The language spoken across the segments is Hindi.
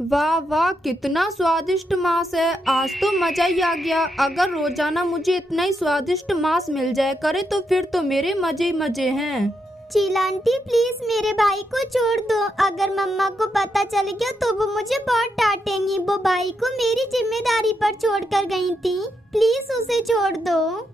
वाह वाह, कितना स्वादिष्ट मांस है। आज तो मज़ा ही आ गया। अगर रोज़ाना मुझे इतना ही स्वादिष्ट मांस मिल जाए, करे तो फिर तो मेरे मज़े ही मज़े हैं। चीला आंटी प्लीज़ मेरे भाई को छोड़ दो। अगर मम्मा को पता चल गया तो वो मुझे बहुत डांटेंगी। वो भाई को मेरी ज़िम्मेदारी पर छोड़ कर गई थी। प्लीज़ उसे छोड़ दो।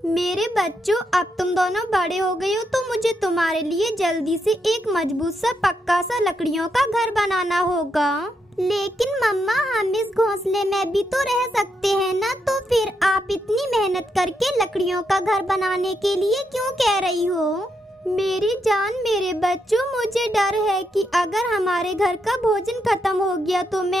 मेरे बच्चों, अब तुम दोनों बड़े हो गए हो तो मुझे तुम्हारे लिए जल्दी से एक मज़बूत सा, पक्का सा लकड़ियों का घर बनाना होगा। लेकिन मम्मा, हम इस घोंसले में भी तो रह सकते हैं ना? तो फिर आप इतनी मेहनत करके लकड़ियों का घर बनाने के लिए क्यों कह रही हो? मेरी जान, मेरे बच्चों, मुझे डर है कि अगर हमारे घर का भोजन खत्म हो गया तो मैं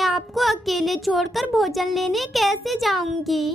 आपको अकेले छोड़कर भोजन लेने कैसे जाऊँगी?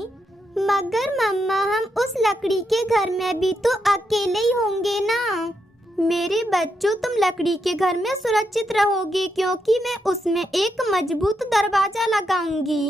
मगर मम्मा, हम उस लकड़ी के घर में भी तो अकेले ही होंगे ना? मेरे बच्चों, तुम लकड़ी के घर में सुरक्षित रहोगे क्योंकि मैं उसमें एक मज़बूत दरवाज़ा लगाऊँगी।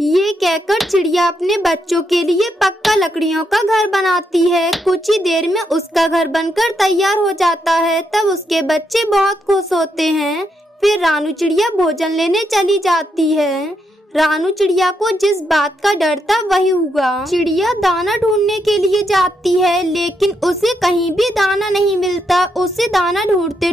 ये कहकर चिड़िया अपने बच्चों के लिए पक्का लकड़ियों का घर बनाती है। कुछ ही देर में उसका घर बनकर तैयार हो जाता है, तब उसके बच्चे बहुत खुश होते हैं। फिर रानू चिड़िया भोजन लेने चली जाती है। रानू चिड़िया को जिस बात का डर था वही हुआ। चिड़िया दाना ढूँढने के लिए जाती है लेकिन उसे कहीं भी दाना नहीं मिलता। उसे दाना ढूंढते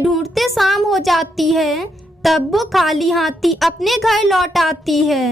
ढूंढते शाम हो जाती है। तब वो खाली हाथी अपने घर लौट आती है।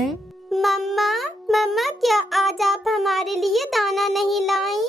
मम्मा मम्मा क्या आज आप हमारे लिए दाना नहीं लाई?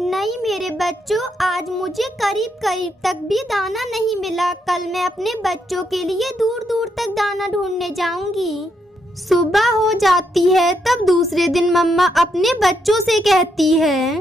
नहीं मेरे बच्चों आज मुझे करीब करीब तक भी दाना नहीं मिला। कल मैं अपने बच्चों के लिए दूर दूर तक दाना ढूँढने जाऊँगी। सुबह हो जाती है, तब दूसरे दिन मम्मा अपने बच्चों से कहती है,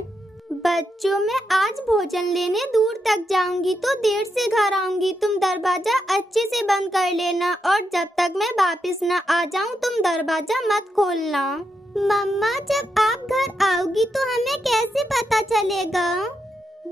बच्चों, मैं आज भोजन लेने दूर तक जाऊँगी तो देर से घर आऊँगी। तुम दरवाज़ा अच्छे से बंद कर लेना और जब तक मैं वापस न आ जाऊँ, तुम दरवाज़ा मत खोलना। मम्मा, जब आप घर आओगी तो हमें कैसे पता चलेगा?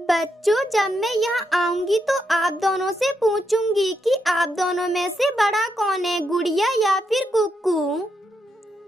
बच्चों, जब मैं यहाँ आऊँगी तो आप दोनों से पूछूँगी कि आप दोनों में से बड़ा कौन है, गुड़िया या फिर कुकू?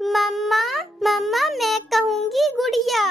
मम्मा मम्मा, मैं कहूँगी गुड़िया।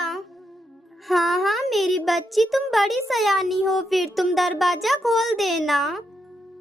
हाँ हाँ मेरी बच्ची, तुम बड़ी सयानी हो, फिर तुम दरवाज़ा खोल देना।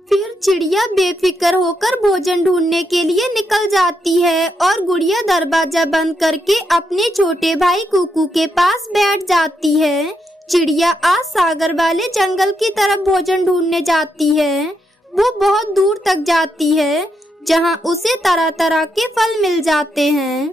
फिर चिड़िया बेफिक्र होकर भोजन ढूँढने के लिए निकल जाती है और गुड़िया दरवाज़ा बंद करके अपने छोटे भाई कुकू के पास बैठ जाती है। चिड़िया आज सागर वाले जंगल की तरफ़ भोजन ढूँढने जाती है। वो बहुत दूर तक जाती है, जहाँ उसे तरह तरह के फल मिल जाते हैं।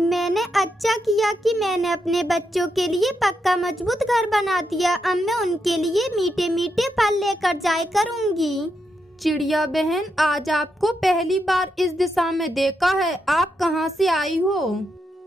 मैंने अच्छा किया कि मैंने अपने बच्चों के लिए पक्का मज़बूत घर बना दिया। अब मैं उनके लिए मीठे मीठे फल लेकर जाए करूँगी। चिड़िया बहन, आज आपको पहली बार इस दिशा में देखा है। आप कहाँ से आई हो?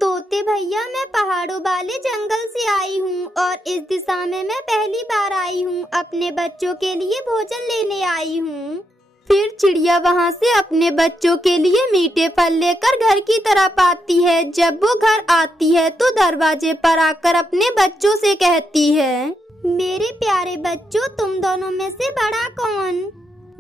तोते भैया, मैं पहाड़ों वाले जंगल से आई हूँ और इस दिशा में मैं पहली बार आई हूँ। अपने बच्चों के लिए भोजन लेने आई हूँ। फिर चिड़िया वहाँ से अपने बच्चों के लिए मीठे फल लेकर घर की तरफ़ आती है। जब वो घर आती है तो दरवाजे पर आकर अपने बच्चों से कहती है, मेरे प्यारे बच्चों, तुम दोनों में से बड़ा कौन?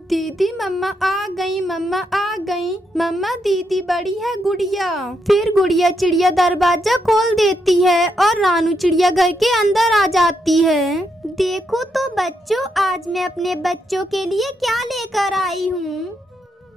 दीदी, मम्मा आ गई, मम्मा आ गई। मम्मा, दीदी बड़ी है गुड़िया। फिर गुड़िया चिड़िया दरवाज़ा खोल देती है और रानू चिड़िया घर के अंदर आ जाती है। देखो तो बच्चों, आज मैं अपने बच्चों के लिए क्या लेकर आई हूँ?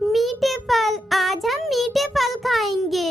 मीठे फल, आज हम मीठे फल खाएँगे।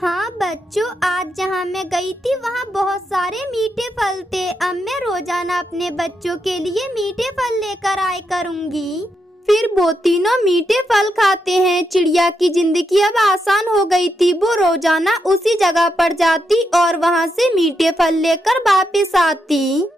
हाँ बच्चों, आज जहाँ मैं गई थी, वहाँ बहुत सारे मीठे फल थे। अब मैं रोज़ाना अपने बच्चों के लिए मीठे फल लेकर आए करूँगी। फिर वो तीनों मीठे फल खाते हैं। चिड़िया की ज़िंदगी अब आसान हो गई थी। वो रोज़ाना उसी जगह पर जाती और वहाँ से मीठे फल लेकर वापस आती।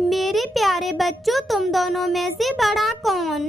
मेरे प्यारे बच्चों, तुम दोनों में से बड़ा कौन?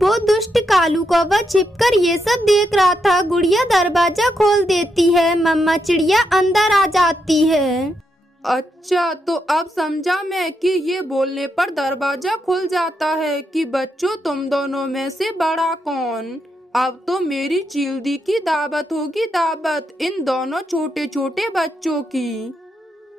वो दुष्ट कालू को कौवा छिपकर ये सब देख रहा था। गुड़िया दरवाज़ा खोल देती है। मम्मा चिड़िया अंदर आ जाती है। अच्छा तो अब समझा मैं कि ये बोलने पर दरवाज़ा खुल जाता है कि बच्चों तुम दोनों में से बड़ा कौन? अब तो मेरी चीलदी की दावत होगी दावत इन दोनों छोटे छोटे बच्चों की।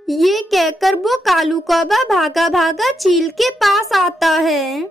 ये कहकर वो कालू कौवा भागा भागा चील के पास आता है।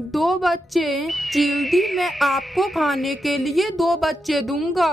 दो बच्चे चीलदी मैं आपको खाने के लिए दो बच्चे दूँगा।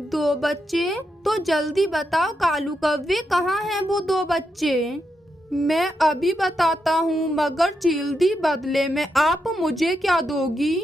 दो बच्चे तो जल्दी बताओ कालू कव्वे कहाँ हैं वो दो बच्चे? मैं अभी बताता हूँ, मगर चीलदी बदले में आप मुझे क्या दोगी?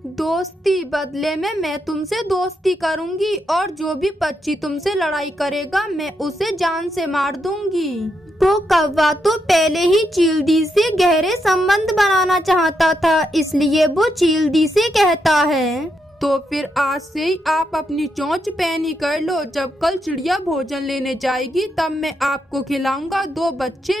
दोस्ती बदले में मैं तुमसे दोस्ती करूँगी और जो भी पक्षी तुमसे लड़ाई करेगा, मैं उसे जान से मार दूँगी। वो कौवा तो पहले ही चीलदी से गहरे संबंध बनाना चाहता था, इसलिए वो चीलदी से कहता है तो फिर आज से ही आप अपनी चोंच पहनी कर लो। जब कल चिड़िया भोजन लेने जाएगी, तब मैं आपको खिलाऊँगा दो बच्चे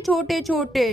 छोटे छोटे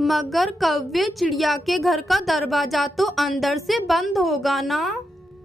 मगर कव्य, चिड़िया के घर का दरवाज़ा तो अंदर से बंद होगा ना?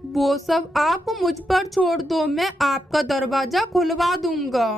वो सब आप मुझ पर छोड़ दो, मैं आपका दरवाज़ा खुलवा दूँगा।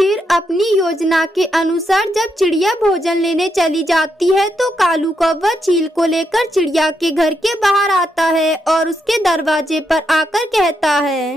फिर अपनी योजना के अनुसार जब चिड़िया भोजन लेने चली जाती है तो कालू कौवा चील को लेकर चिड़िया के घर के बाहर आता है और उसके दरवाजे पर आकर कहता है,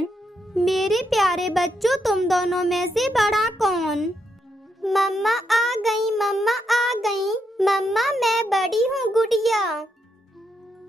मेरे प्यारे बच्चों, तुम दोनों में से बड़ा कौन? मम्मा आ गई, मम्मा आ गई, मम्मा मैं बड़ी हूँ, गुड़िया।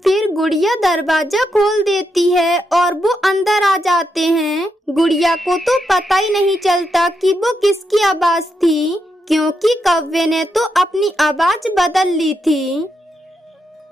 फिर गुड़िया दरवाज़ा खोल देती है और वो अंदर आ जाते हैं। गुड़िया को तो पता ही नहीं चलता कि वो किसकी आवाज़ थी क्योंकि कव्वे ने तो अपनी आवाज़ बदल ली थी।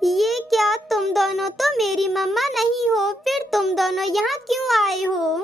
ये क्या तुम दोनों तो मेरी मम्मा नहीं हो फिर तुम दोनों यहाँ क्यों आए हो?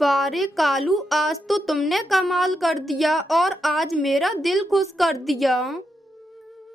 वारे कालू आज तो तुमने कमाल कर दिया और आज मेरा दिल खुश कर दिया।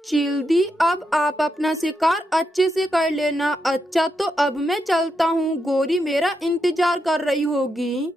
चिल्दी अब आप अपना शिकार अच्छे से कर लेना। अच्छा तो अब मैं चलता हूँ। गोरी मेरा इंतज़ार कर रही होगी।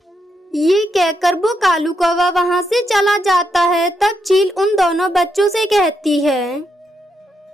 ये कहकर वो कालू कौवा वहाँ से चला जाता है। तब चील उन दोनों बच्चों से कहती है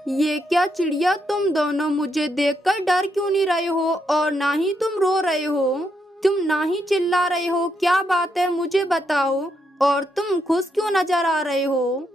ये क्या चिड़िया तुम दोनों मुझे देखकर डर क्यों नहीं रहे हो? और ना ही तुम रो रहे हो। तुम ना ही चिल्ला रहे हो। क्या बात है मुझे बताओ। और तुम खुश क्यों नज़र आ रहे हो?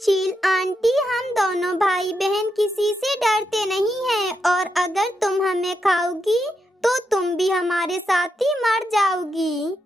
चील आंटी, हम दोनों भाई बहन किसी से डरते नहीं हैं और अगर तुम हमें खाओगी तो तुम भी हमारे साथ ही मर जाओगी।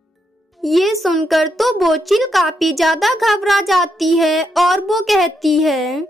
ये सुनकर तो बोचिल काफ़ी ज़्यादा घबरा जाती है और वो कहती है,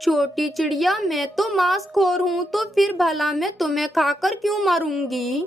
छोटी चिड़िया, मैं तो मांस खोर हूँ तो फिर भला मैं तुम्हें खाकर क्यों मरूँगी?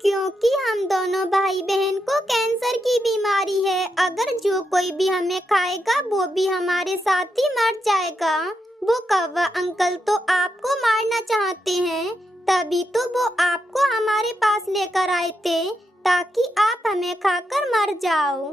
क्योंकि हम दोनों भाई बहन को कैंसर की बीमारी है। अगर जो कोई भी हमें खाएगा, वो भी हमारे साथ ही मर जाएगा। वो कौवा अंकल तो आपको मारना चाहते हैं, तभी तो वो आपको हमारे पास लेकर आए थे, ताकि आप हमें खाकर मर जाओ।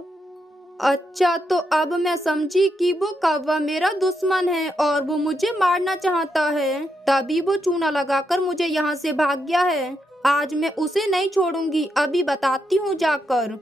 अच्छा तो अब मैं समझी कि वो कौवा मेरा दुश्मन है और वो मुझे मारना चाहता है। तभी वो चूना लगाकर मुझे यहाँ से भाग गया है। आज मैं उसे नहीं छोड़ूँगी, अभी बताती हूँ जाकर।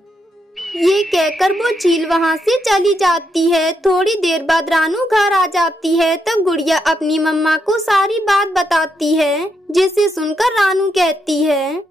ये कहकर वो चील वहाँ से चली जाती है। थोड़ी देर बाद रानू घर आ जाती है, तब गुड़िया अपनी मम्मा को सारी बात बताती है, जिसे सुनकर रानू कहती है,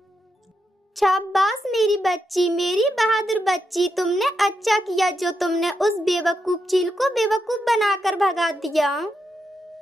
शाबाश मेरी बच्ची, मेरी बहादुर बच्ची, तुमने अच्छा किया जो तुमने उस बेवकूफ़ चील को बेवकूफ़ बनाकर भगा दिया।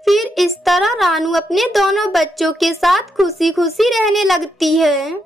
फिर इस तरह रानू अपने दोनों बच्चों के साथ खुशी खुशी रहने लगती है।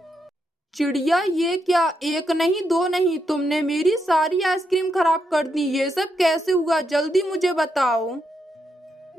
चिड़िया ये क्या एक नहीं दो नहीं? तुमने मेरी सारी आइसक्रीम खराब कर दी। ये सब कैसे हुआ? जल्दी मुझे बताओ।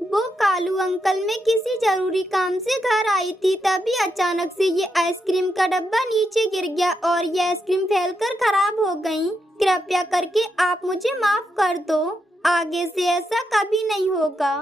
वो कालू अंकल में किसी ज़रूरी काम से घर आई थी तभी अचानक से ये आइसक्रीम का डब्बा नीचे गिर गया और ये आइसक्रीम फैलकर खराब हो गई। कृपया करके आप मुझे माफ़ कर दो। आगे से ऐसा कभी नहीं होगा।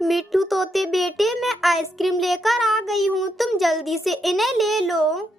मिट्टू तोते बेटे मैं आइसक्रीम लेकर आ गई हूँ। तुम जल्दी से इन्हें ले लो।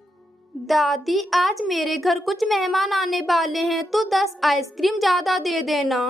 दादी आज मेरे घर कुछ मेहमान आने वाले हैं तो दस आइसक्रीम ज़्यादा दे देना।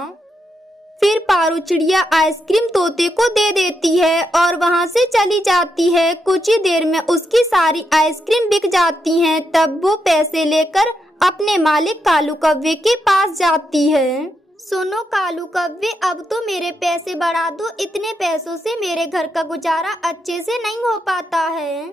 फिर पारू चिड़िया आइसक्रीम तोते को दे देती है और वहाँ से चली जाती है। कुछ ही देर में उसकी सारी आइसक्रीम बिक जाती हैं तब वो पैसे लेकर अपने मालिक कालू कव्वे के पास जाती है। सुनो कालू कव्वे अब तो मेरे पैसे बढ़ा दो। इतने पैसों से मेरे घर का गुजारा अच्छे से नहीं हो पाता है।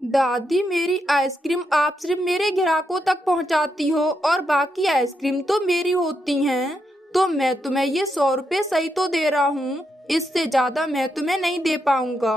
दादी मेरी आइसक्रीम आप सिर्फ़ मेरे ग्राहकों तक पहुंचाती हो और बाकी आइसक्रीम तो मेरी होती हैं। तो मैं तुम्हें ये सौ रुपए सही तो दे रहा हूँ। इससे ज़्यादा मैं तुम्हें नहीं दे पाऊँगा।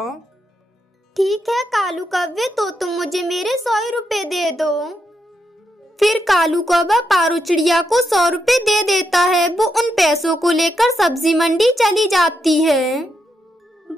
ठीक है कालू कव्वे तो तुम मुझे मेरे सौ रुपए दे दो। फिर कालू कौवा पारू चिड़िया को सौ रुपए दे देता है। वो उन पैसों को लेकर सब्ज़ी मंडी चली जाती है।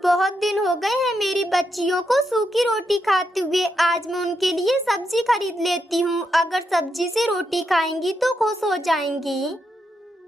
बहुत दिन हो गए हैं मेरी बच्चियों को सूखी रोटी खाते हुए। आज मैं उनके लिए सब्ज़ी खरीद लेती हूँ। अगर सब्ज़ी से रोटी खाएँगी तो खुश हो जाएँगी।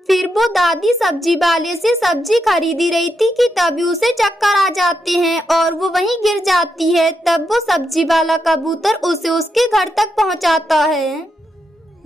फिर वो दादी सब्ज़ी वाले से सब्ज़ी खरीदी रही थी कि तभी उसे चक्कर आ जाते हैं और वो वहीं गिर जाती है। तब वो सब्ज़ी वाला कबूतर उसे उसके घर तक पहुंचाता है।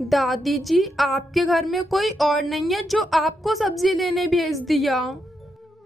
दादी जी, आपके घर में कोई और नहीं है जो आपको सब्ज़ी लेने भेज दिया।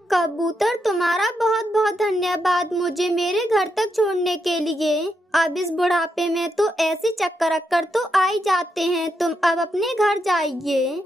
कबूतर, तुम्हारा बहुत बहुत धन्यवाद मुझे मेरे घर तक छोड़ने के लिए। अब इस बुढ़ापे में तो ऐसे चक्कर अक्कर तो आ ही जाते हैं, तुम अब अपने घर जाइए।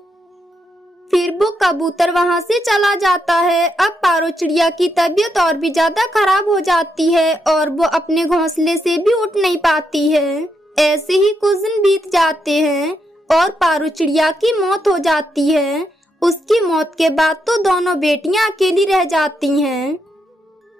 फिर वो कबूतर वहाँ से चला जाता है। अब पारो चिड़िया की तबीयत और भी ज़्यादा खराब हो जाती है और वो अपने घोंसले से भी उठ नहीं पाती है। ऐसे ही कुछ दिन बीत जाते हैं और पारो चिड़िया की मौत हो जाती है। उसकी मौत के बाद तो दोनों बेटियाँ अकेली रह जाती हैं।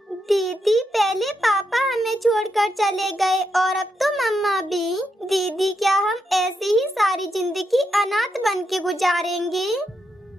दीदी, पहले पापा हमें छोड़कर चले गए और अब तो मम्मा भी। दीदी, क्या हम ऐसे ही सारी ज़िंदगी अनाथ बन के गुजारेंगे?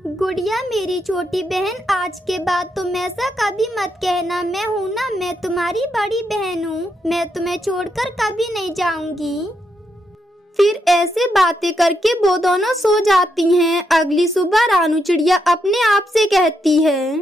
गुड़िया मेरी छोटी बहन, आज के बाद तुम ऐसा कभी मत कहना, मैं हूँ ना, मैं तुम्हारी बड़ी बहन हूँ, मैं तुम्हें छोड़कर कभी नहीं जाऊँगी। फिर ऐसे बातें करके वो दोनों सो जाती हैं। अगली सुबह रानू चिड़िया अपने आप से कहती है,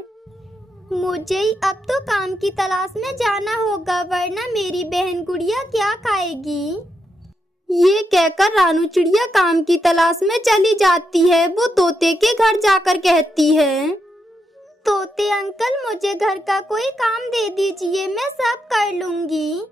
मुझे अब तो काम की तलाश में जाना होगा, वरना मेरी बहन गुड़िया क्या खाएगी? ये कहकर रानू चिड़िया काम की तलाश में चली जाती है। वो तोते के घर जाकर कहती है तोते अंकल मुझे घर का कोई काम दे दीजिए मैं सब कर लूँगी।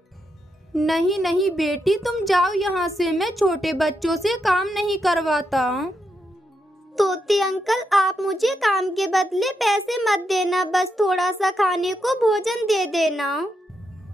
नहीं नहीं बेटी तुम जाओ यहाँ से मैं छोटे बच्चों से काम नहीं करवाता। तोते अंकल आप मुझे काम के बदले पैसे मत देना बस थोड़ा सा खाने को भोजन दे देना।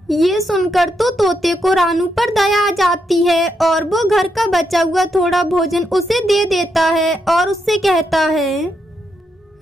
ये सुनकर तो तोते को रानू पर दया आ जाती है और वो घर का बचा हुआ थोड़ा भोजन उसे दे देता है और उससे कहता है,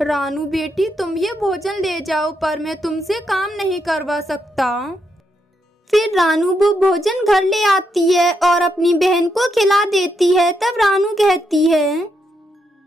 रानू बेटी, तुम ये भोजन ले जाओ, पर मैं तुमसे काम नहीं करवा सकता। फिर रानू वो भोजन घर ले आती है और अपनी बहन को खिला देती है, तब रानू कहती है,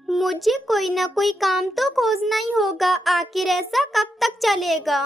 मुझे कोई ना कोई काम तो खोजना ही होगा, आखिर ऐसा कब तक चलेगा?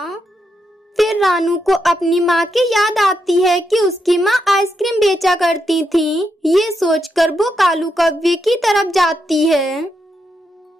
फिर रानू को अपनी माँ की याद आती है कि उसकी माँ आइसक्रीम बेचा करती थी। ये सोचकर वो कालू कव्वे की तरफ़ जाती है।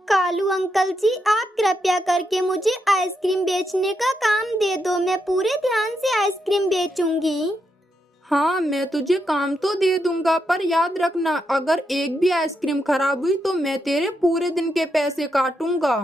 कालू अंकल जी, आप कृपया करके मुझे आइसक्रीम बेचने का काम दे दो। मैं पूरे ध्यान से आइसक्रीम बेचूँगी। हाँ मैं तुझे काम तो दे दूँगा, पर याद रखना, अगर एक भी आइसक्रीम खराब हुई तो मैं तेरे पूरे दिन के पैसे काटूँगा।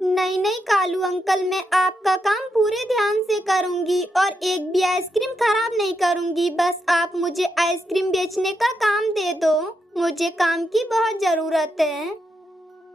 नहीं नहीं कालू अंकल, मैं आपका काम पूरे ध्यान से करूँगी और एक भी आइसक्रीम खराब नहीं करूँगी। बस आप मुझे आइसक्रीम बेचने का काम दे दो। मुझे काम की बहुत ज़रूरत है।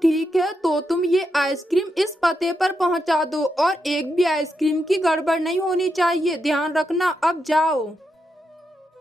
ठीक है तो तुम ये आइसक्रीम इस पते पर पहुँचा दो और एक भी आइसक्रीम की गड़बड़ नहीं होनी चाहिए। ध्यान रखना, अब जाओ।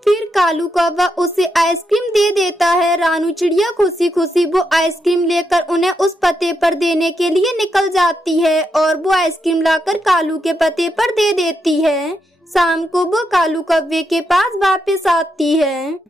फिर कालू कौवा उसे आइसक्रीम दे देता है। रानू चिड़िया खुशी खुशी वो आइसक्रीम लेकर उन्हें उस पते पर देने के लिए निकल जाती है और वो आइसक्रीम लाकर कालू के पते पर दे देती है। शाम को वो कालू कौवे के पास वापस आती है।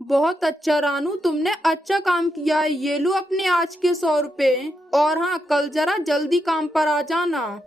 बहुत अच्छा रानू, तुमने अच्छा काम किया है। ये लो अपने आज के सौ रुपए। और हाँ कल जरा जल्दी काम पर आ जाना।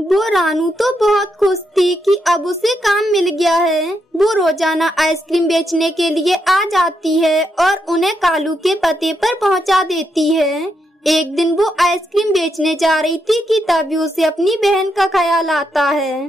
वो रानू तो बहुत खुश थी कि अब उसे काम मिल गया है। वो रोज़ाना आइसक्रीम बेचने के लिए आ जाती है और उन्हें कालू के पते पर पहुँचा देती है। एक दिन वो आइसक्रीम बेचने जा रही थी कि तभी उसे अपनी बहन का ख्याल आता है।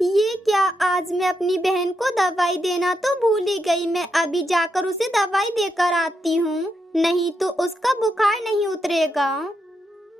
ये क्या, आज मैं अपनी बहन को दवाई देना तो भूल ही गई। मैं अभी जाकर उसे दवाई देकर आती हूँ, नहीं तो उसका बुखार नहीं उतरेगा।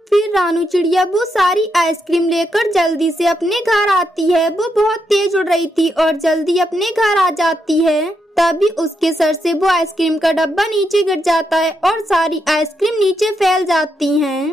फिर रानू चिड़िया, वो सारी आइसक्रीम लेकर जल्दी से अपने घर आती है। वो बहुत तेज उड़ रही थी और जल्दी अपने घर आ जाती है। तभी उसके सर से वो आइसक्रीम का डब्बा नीचे गिर जाता है और सारी आइसक्रीम नीचे फैल जाती हैं।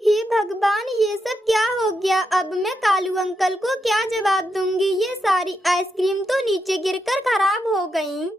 हे भगवान, ये सब क्या हो गया? अब मैं कालू अंकल को क्या जवाब दूँगी? ये सारी आइसक्रीम तो नीचे गिरकर खराब हो गई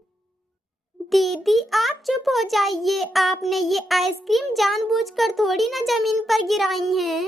दीदी, आप चुप हो जाइए। आपने ये आइसक्रीम जानबूझकर थोड़ी ना ज़मीन पर गिराई है।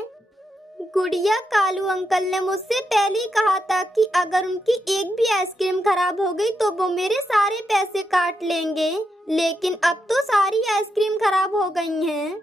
गुड़िया, कालू अंकल ने मुझसे पहले कहा था कि अगर उनकी एक भी आइसक्रीम खराब हो गई तो वो मेरे सारे पैसे काट लेंगे। लेकिन अब तो सारी आइसक्रीम खराब हो गई हैं।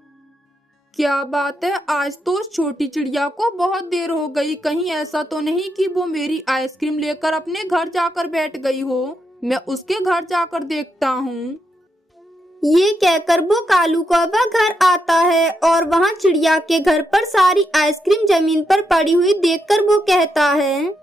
क्या बात है? आज तो उस छोटी चिड़िया को बहुत देर हो गई। कहीं ऐसा तो नहीं कि वो मेरी आइसक्रीम लेकर अपने घर जाकर बैठ गई हो। मैं उसके घर जाकर देखता हूँ। ये कहकर वो कालू कौवा घर आता है और वहाँ चिड़िया के घर पर सारी आइसक्रीम ज़मीन पर पड़ी हुई देखकर वो कहता है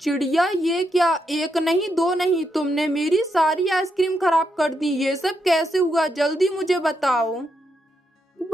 चिड़िया ये क्या एक नहीं दो नहीं तुमने मेरी सारी आइसक्रीम खराब कर दी ये सब कैसे हुआ? जल्दी मुझे बताओ।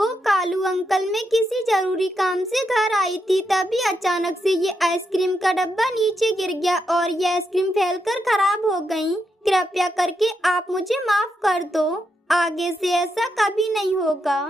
वो कालू अंकल मैं किसी ज़रूरी काम से घर आई थी, तभी अचानक से ये आइसक्रीम का डब्बा नीचे गिर गया और ये आइसक्रीम फैलकर खराब हो गई। कृपया करके आप मुझे माफ़ कर दो, आगे से ऐसा कभी नहीं होगा।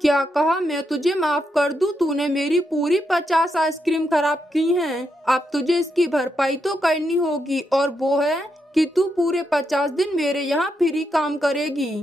क्या कहा? मैं तुझे माफ़ कर दूँ? तूने मेरी पूरी पचास आइसक्रीम खराब की हैं। अब तुझे इसकी भरपाई तो करनी होगी और वो है कि तू पूरे पचास दिन मेरे यहाँ फ्री काम करेगी।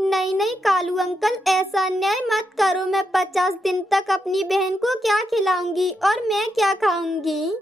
नहीं नहीं कालू अंकल ऐसा अन्याय मत करो। मैं पचास दिन तक अपनी बहन को क्या खिलाऊँगी और मैं क्या खाऊँगी?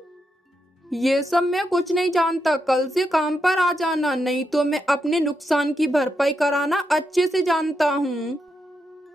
ये सब मैं कुछ नहीं जानता। कल से काम पर आ जाना नहीं तो मैं अपने नुकसान की भरपाई कराना अच्छे से जानता हूँ।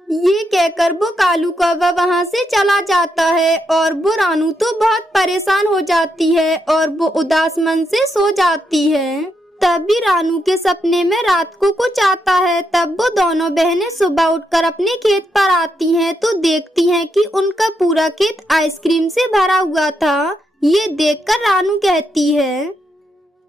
ये कहकर वो कालू कौवा वहाँ से चला जाता है और वो रानू तो बहुत परेशान हो जाती है और वो उदास मन से सो जाती है। तभी रानू के सपने में रात को कुछ आता है। तब वो दोनों बहनें सुबह उठकर अपने खेत पर आती हैं तो देखती हैं कि उनका पूरा खेत आइसक्रीम से भरा हुआ था। ये देखकर रानू कहती है,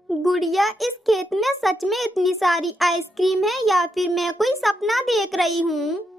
गुड़िया, इस खेत में सच में इतनी सारी आइसक्रीम है या फिर मैं कोई सपना देख रही हूँ?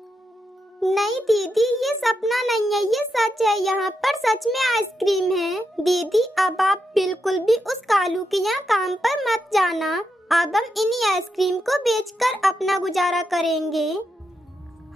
नहीं, दीदी, ये सपना नहीं है, ये सच है। यहाँ पर सच में आइसक्रीम है। दीदी, अब आप बिल्कुल भी उस कालू के यहाँ काम पर मत जाना। अब हम इन्हीं आइसक्रीम को बेचकर अपना गुजारा करेंगे।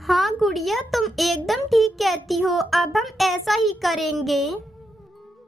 हाँ गुड़िया, तुम एकदम ठीक कहती हो। अब हम ऐसा ही करेंगे।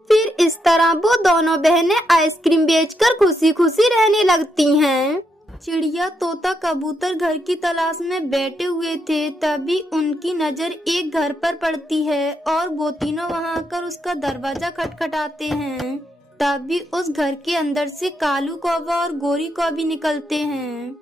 फिर इस तरह वो दोनों बहनें आइसक्रीम बेचकर खुशी खुशी रहने लगती हैं। चिड़िया तोता कबूतर घर की तलाश में बैठे हुए थे, तभी उनकी नज़र एक घर पर पड़ती है और वो तीनों वहाँ आकर उसका दरवाज़ा खटखटाते हैं। तभी उस घर के अंदर से कालू कौवा और गोरी कौवी निकलते हैं।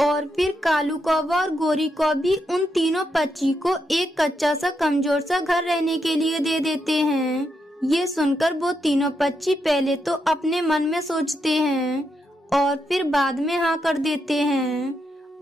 और फिर कालू कौवा और गोरी कौवी उन तीनों पक्षी को एक कच्चा सा कमज़ोर सा घर रहने के लिए दे देते हैं। ये सुनकर वो तीनों पक्षी पहले तो अपने मन में सोचते हैं और फिर बाद में हाँ कर देते हैं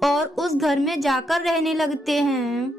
और उस घर में जाकर रहने लगते हैं।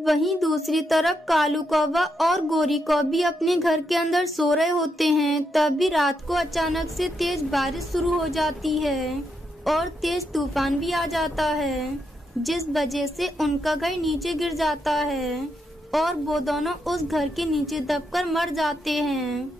वहीं दूसरी तरफ़ कालू कौवा और गोरी कौवी अपने घर के अंदर सो रहे होते हैं, तभी रात को अचानक से तेज बारिश शुरू हो जाती है और तेज तूफ़ान भी आ जाता है, जिस वजह से उनका घर नीचे गिर जाता है और वो दोनों उस घर के नीचे दबकर मर जाते हैं।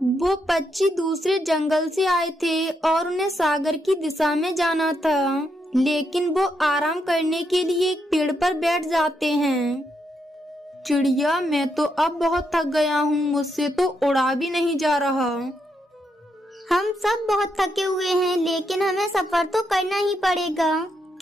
वो पक्षी दूसरे जंगल से आए थे और उन्हें सागर की दिशा में जाना था। लेकिन वो आराम करने के लिए एक पेड़ पर बैठ जाते हैं। चिड़िया मैं तो अब बहुत थक गया हूँ मुझसे तो उड़ा भी नहीं जा रहा। हम सब बहुत थके हुए हैं लेकिन हमें सफ़र तो करना ही पड़ेगा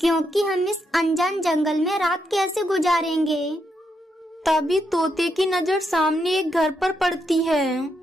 क्योंकि हम इस अनजान जंगल में रात कैसे गुजारेंगे? तभी तोते की नज़र सामने एक घर पर पड़ती है।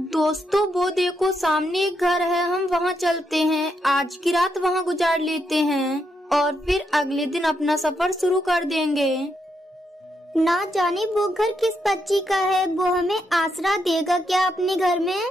दोस्तों वो देखो सामने एक घर है हम वहाँ चलते हैं। आज की रात वहाँ गुजार लेते हैं और फिर अगले दिन अपना सफ़र शुरू कर देंगे। ना जाने वो घर किस पच्ची का है वो हमें आसरा देगा क्या अपने घर में?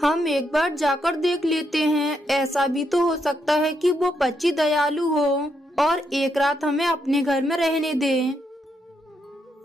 हम एक बार जाकर देख लेते हैं। ऐसा भी तो हो सकता है कि वो पच्ची दयालु हो और एक रात हमें अपने घर में रहने दे।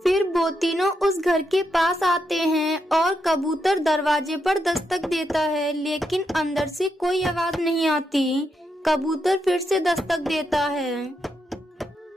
फिर वो तीनों उस घर के पास आते हैं और कबूतर दरवाजे पर दस्तक देता है, लेकिन अंदर से कोई आवाज़ नहीं आती। कबूतर फिर से दस्तक देता है।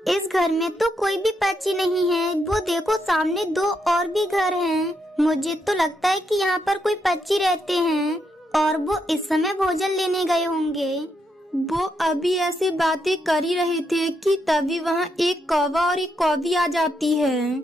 इस घर में तो कोई भी पक्षी नहीं है। वो देखो, सामने दो और भी घर हैं। मुझे तो लगता है कि यहाँ पर कोई पक्षी रहते हैं और वो इस समय भोजन लेने गए होंगे। वो अभी ऐसे बातें कर ही रहे थे कि तभी वहाँ एक कौवा और एक कौवी आ जाती है।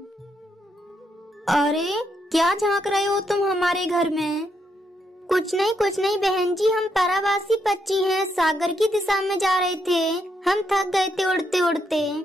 अरे, क्या झाँक रहे हो तुम हमारे घर में? कुछ नहीं कुछ नहीं, बहन जी, हम परावासी पक्षी हैं, सागर की दिशा में जा रहे थे। हम थक गए थे उड़ते उड़ते।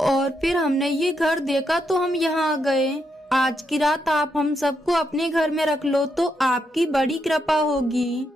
और फिर हमने ये घर देखा तो हम यहाँ आ गए। आज की रात आप हम सबको अपने घर में रख लो तो आपकी बड़ी कृपा होगी।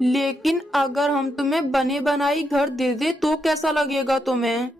लेकिन अगर हम तुम्हें बने बनाई घर दे दे तो कैसा लगेगा तुम्हें?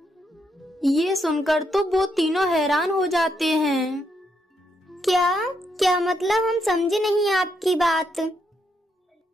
ये सुनकर तो वो तीनों हैरान हो जाते हैं। क्या क्या मतलब हम समझे नहीं आपकी बात?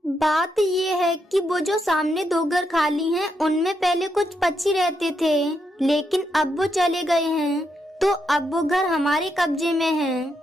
बात ये है कि वो जो सामने दो घर खाली हैं, उनमें पहले कुछ पक्षी रहते थे, लेकिन अब वो चले गए हैं तो अब वो घर हमारे कब्जे में हैं।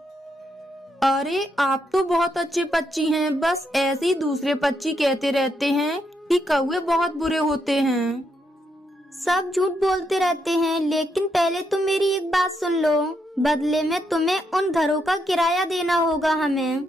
अरे आप तो बहुत अच्छे पक्षी हैं। बस ऐसे ही दूसरे पक्षी कहते रहते हैं कि कौवे बहुत बुरे होते हैं। सब झूठ बोलते रहते हैं लेकिन पहले तुम मेरी एक बात सुन लो। बदले में तुम्हें उन घरों का किराया देना होगा हमें।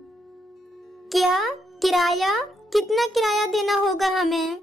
क्या? किराया? कितना किराया देना होगा हमें?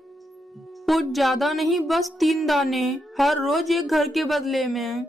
कुछ ज़्यादा नहीं बस तीन दाने हर रोज एक घर के बदले में।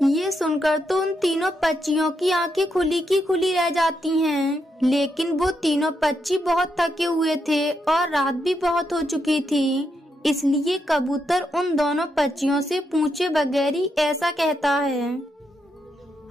ये सुनकर तो उन तीनों पक्षियों की आँखें खुली की खुली रह जाती हैं, लेकिन वो तीनों पक्षी बहुत थके हुए थे और रात भी बहुत हो चुकी थी। इसलिए कबूतर उन दोनों पक्षियों से पूछे बगैर ही ऐसा कहता है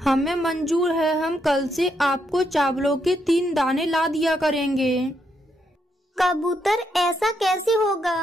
हमें मंजूर है हम कल से आपको चावलों के तीन दाने ला दिया करेंगे। कबूतर ऐसा कैसे होगा?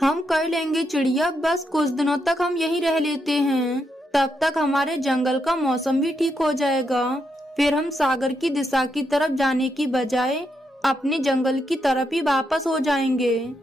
हम कर लेंगे चिड़िया बस कुछ दिनों तक हम यहीं रह लेते हैं। तब तक हमारे जंगल का मौसम भी ठीक हो जाएगा। फिर हम सागर की दिशा की तरफ़ जाने की बजाय अपने जंगल की तरफ़ ही वापस हो जाएँगे।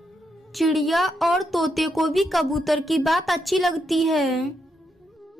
चिड़िया और तोते को भी कबूतर की बात अच्छी लगती है।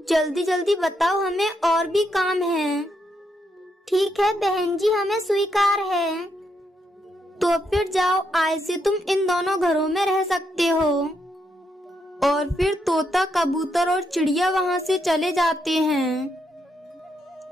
जल्दी जल्दी बताओ हमें और भी काम है। ठीक है बहन जी, हमें स्वीकार है। तो फिर जाओ आज से तुम इन दोनों घरों में रह सकते हो। और फिर तोता कबूतर और चिड़िया वहाँ से चले जाते हैं।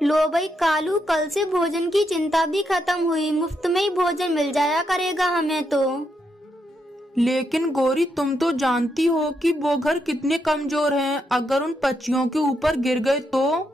लो भाई कालू कल से भोजन की चिंता भी खत्म हुई। मुफ़्त में ही भोजन मिल जाया करेगा हमें तो। लेकिन गोरी तुम तो जानती हो कि वो घर कितने कमज़ोर हैं। अगर उन पक्षियों के ऊपर गिर गए तो?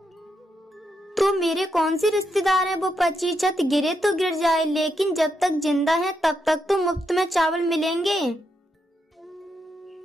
तो मेरे कौन से रिश्तेदार हैं? वो पक्षी छत गिरे तो गिर जाए लेकिन जब तक ज़िंदा है तब तक तो मुफ़्त में चावल मिलेंगे।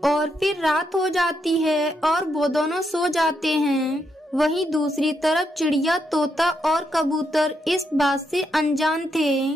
और फिर रात हो जाती है और वो दोनों सो जाते हैं। वहीं दूसरी तरफ़ चिड़िया, तोता और कबूतर इस बात से अनजान थे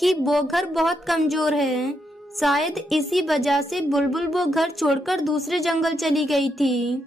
कि वो घर बहुत कमज़ोर है। शायद इसी वजह से बुलबुल वो घर छोड़कर दूसरे जंगल चली गई थी।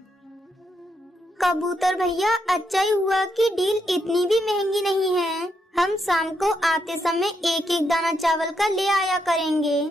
कबूतर भैया अच्छा ही हुआ कि डील इतनी भी महँगी नहीं है। हम शाम को आते समय एक एक दाना चावल का ले आया करेंगे।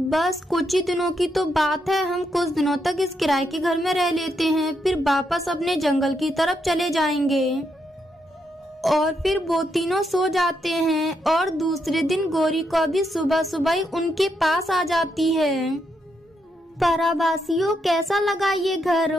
बस कुछ ही दिनों की तो बात है। हम कुछ दिनों तक इस किराए के घर में रह लेते हैं। फिर वापस अपने जंगल की तरफ़ चले जाएँगे। और फिर वो तीनों सो जाते हैं और दूसरे दिन गोरी को भी सुबह सुबह ही उनके पास आ जाती है। पराबासियों कैसा लगा ये घर?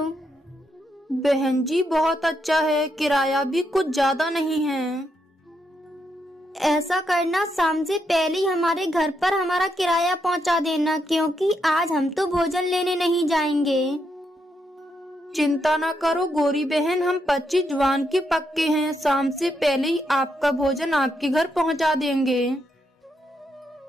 बहन जी, बहुत अच्छा है। किराया भी कुछ ज़्यादा नहीं है। ऐसा करना शाम से पहले ही हमारे घर पर हमारा किराया पहुँचा देना क्योंकि आज हम तो भोजन लेने नहीं जाएँगे। चिंता ना करो गोरी बहन हम पच्चीस जवान के पक्के हैं। शाम से पहले ही आपका भोजन आपके घर पहुँचा देंगे।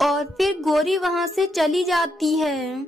और फिर गोरी वहाँ से चली जाती है।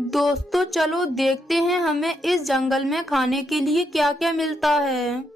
दोस्तों चलो देखते हैं हमें इस जंगल में खाने के लिए क्या क्या मिलता है।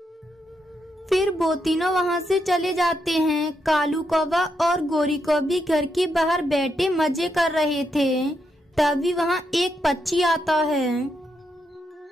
फिर वो तीनों वहाँ से चले जाते हैं। कालू कौवा और गोरी कौवी घर के बाहर बैठे मज़े कर रहे थे। तभी वहाँ एक पक्षी आता है।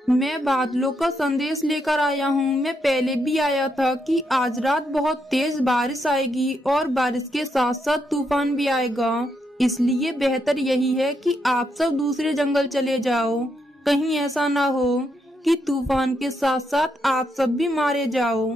मैं बादलों का संदेश लेकर आया हूँ। मैं पहले भी आया था कि आज रात बहुत तेज बारिश आएगी और बारिश के साथ साथ तूफ़ान भी आएगा। इसलिए बेहतर यही है कि आप सब दूसरे जंगल चले जाओ। कहीं ऐसा ना हो कि तूफ़ान के साथ साथ आप सब भी मारे जाओ।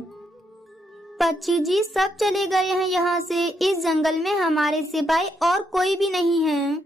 पक्षी जी सब चले गए हैं यहाँ से। इस जंगल में हमारे सिपाही और कोई भी नहीं है।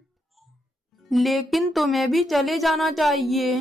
लेकिन तुम्हें भी चले जाना चाहिए।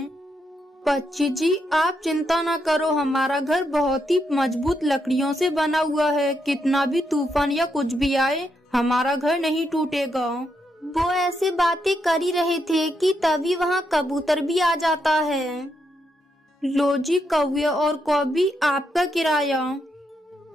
पक्षी जी आप चिंता ना करो हमारा घर बहुत ही मज़बूत लकड़ियों से बना हुआ है। कितना भी तूफ़ान या कुछ भी आए हमारा घर नहीं टूटेगा। वो ऐसे बातें कर ही रहे थे कि तभी वहाँ कबूतर भी आ जाता है। लो जी कौवे और कौबी आपका किराया।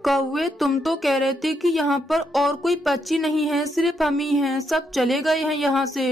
कौवे तुम तो कह रहे थे कि यहाँ पर और कोई पक्षी नहीं है सिर्फ़ हम ही हैं सब चले गए हैं यहाँ से।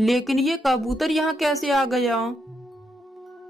लेकिन ये कबूतर यहाँ कैसे आ गया?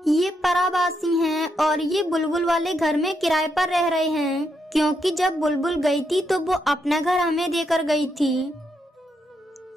ये परावासी हैं और ये बुलबुल वाले घर में किराए पर रह रहे हैं क्योंकि जब बुलबुल गई थी तो वो अपना घर हमें देकर गई थी।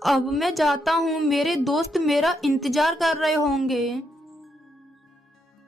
अब मैं जाता हूँ मेरे दोस्त मेरा इंतज़ार कर रहे होंगे।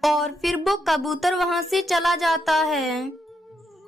और फिर वो कबूतर वहाँ से चला जाता है।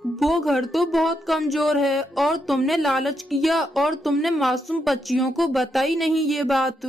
वो घर तो बहुत कमज़ोर है और तुमने लालच किया और तुमने मासूम बच्चियों को बताई नहीं ये बात।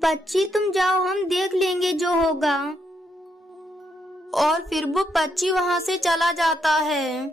पच्ची तुम जाओ हम देख लेंगे जो होगा। और फिर वो पच्ची वहाँ से चला जाता है।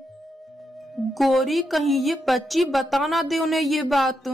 गोरी कहीं ये बच्ची बताना दे उन्हें ये बात।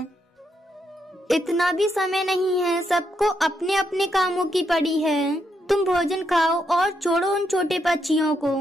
इतना भी समय नहीं है सबको अपने अपने कामों की पड़ी है। तुम भोजन खाओ और छोड़ो उन छोटे पक्षियों को।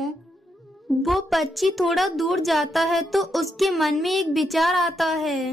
वो पक्षी थोड़ा दूर जाता है तो उसके मन में एक विचार आता है।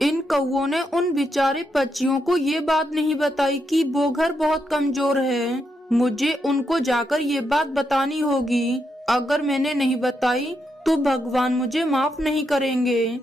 इन कौओं ने उन बेचारे पक्षियों को ये बात नहीं बताई कि वो घर बहुत कमज़ोर है। मुझे उनको जाकर ये बात बतानी होगी। अगर मैंने नहीं बताई तो भगवान मुझे माफ़ नहीं करेंगे।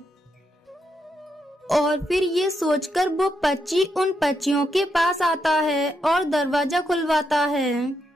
और फिर ये सोचकर वो पक्षी उन पक्षियों के पास आता है और दरवाज़ा खुलवाता है।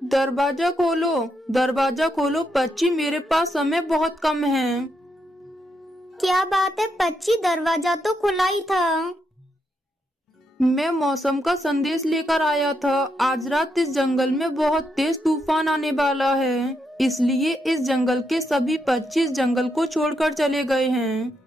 दरवाज़ा खोलो। दरवाज़ा खोलो पच्ची मेरे पास समय बहुत कम है। क्या बात है पच्ची दरवाज़ा तो खुला ही था। मैं मौसम का संदेश लेकर आया था। आज रात इस जंगल में बहुत तेज तूफ़ान आने वाला है। इसलिए इस जंगल के सभी पच्चीस जंगल को छोड़कर चले गए हैं।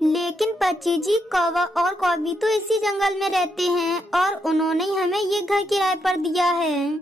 लेकिन पच्ची जी कौवा और कौवी तो इसी जंगल में रहते हैं और उन्होंने हमें ये घर किराए पर दिया है।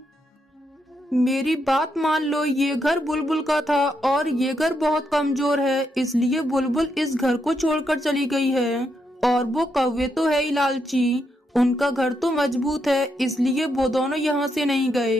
मेरी बात मान लो ये घर बुलबुल का था और ये घर बहुत कमज़ोर है इसलिए बुलबुल इस घर को छोड़कर चली गई है। और वो कौवे तो है ही लालची उनका घर तो मज़बूत है इसलिए वो दोनों यहाँ से नहीं गए।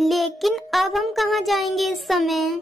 लेकिन अब हम कहाँ जाएँगे इस समय?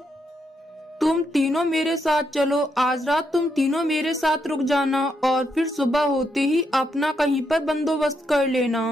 तुम तीनों मेरे साथ चलो आज रात तुम तीनों मेरे साथ रुक जाना और फिर सुबह होते ही अपना कहीं पर बंदोबस्त कर लेना।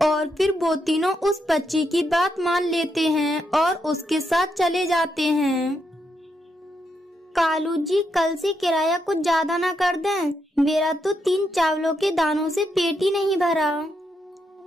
और फिर वो तीनों उस बच्ची की बात मान लेते हैं और उसके साथ चले जाते हैं। कालू जी, कल से किराया कुछ ज़्यादा ना कर दें। मेरा तो तीन चावलों के दानों से पेट ही नहीं भरा।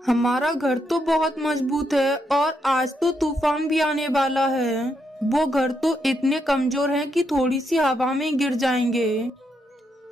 हमारा घर तो बहुत मज़बूत है और आज तो तूफ़ान भी आने वाला है। वो घर तो इतने कमज़ोर हैं कि थोड़ी सी हवा में गिर जाएँगे।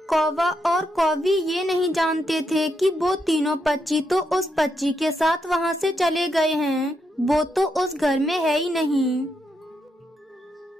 कौवा और कौवी ये नहीं जानते थे कि वो तीनों पच्ची तो उस पच्ची के साथ वहाँ से चले गए हैं। वो तो उस घर में है ही नहीं।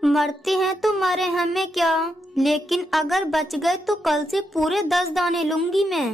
मरते हैं तो मरे हमें क्या? लेकिन अगर बच गए तो कल से पूरे दस दाने लूँगी मैं।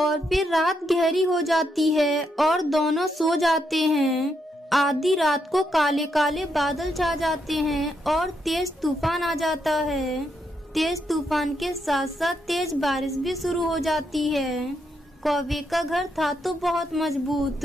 और फिर रात गहरी हो जाती है और दोनों सो जाते हैं। आधी रात को काले काले बादल छा जाते हैं और तेज तूफ़ान आ जाता है। तेज तूफ़ान के साथ साथ तेज बारिश भी शुरू हो जाती है। कौवे का घर था तो बहुत मज़बूत,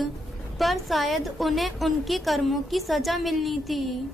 पर शायद उन्हें उनके कर्मों की सजा मिलनी थी।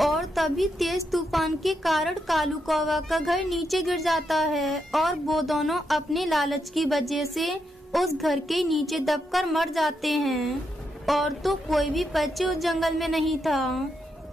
और तभी तेज तूफ़ान के कारण कालू कौवा का घर नीचे गिर जाता है और वो दोनों अपने लालच की वजह से उस घर के नीचे दबकर मर जाते हैं। और तो कोई भी पक्षी उस जंगल में नहीं था।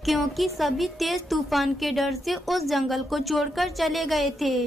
क्योंकि सभी तेज तूफ़ान के डर से उस जंगल को छोड़कर चले गए थे।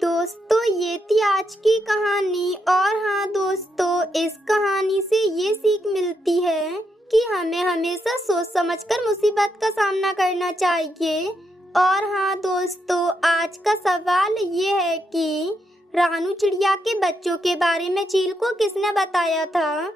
दोस्तों, ये थी आज की कहानी। और हाँ दोस्तों, इस कहानी से ये सीख मिलती है कि हमें हमेशा सोच समझकर मुसीबत का सामना करना चाहिए। और हाँ दोस्तों, आज का सवाल ये है कि रानू चिड़िया के बच्चों के बारे में चील को किसने बताया था?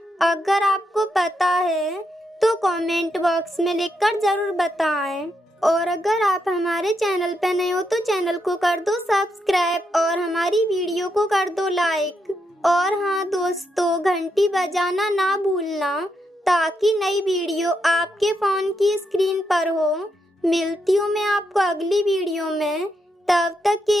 अगर आपको पता है तो कमेंट बॉक्स में लिखकर ज़रूर बताएँ। और अगर आप हमारे चैनल पर नए हो तो चैनल को कर दो सब्सक्राइब और हमारी वीडियो को कर दो लाइक। और हाँ दोस्तों, घंटी बजाना ना भूलना, ताकि नई वीडियो आपके फ़ोन की स्क्रीन पर हो। मिलती हूँ मैं आपको अगली वीडियो में। तब तक के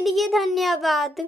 लिए धन्यवाद।